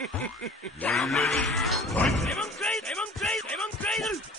Demonstrate! Demonstrate! Demonstrate! Demonstrate!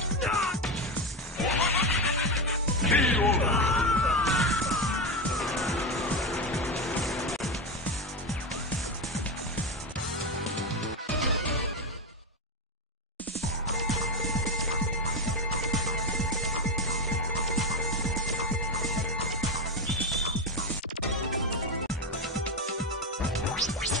Fight!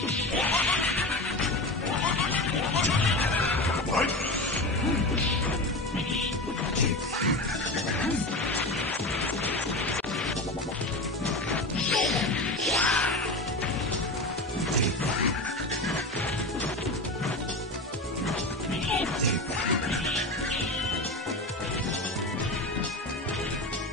Yeah!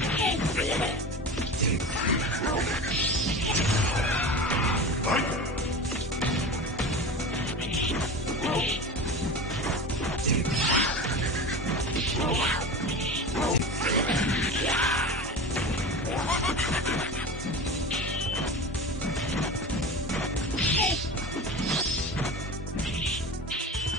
Hey!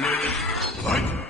like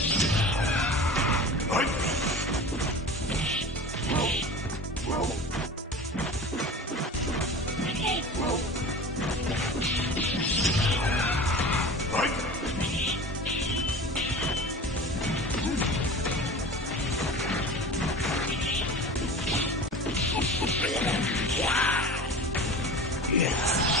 Yes.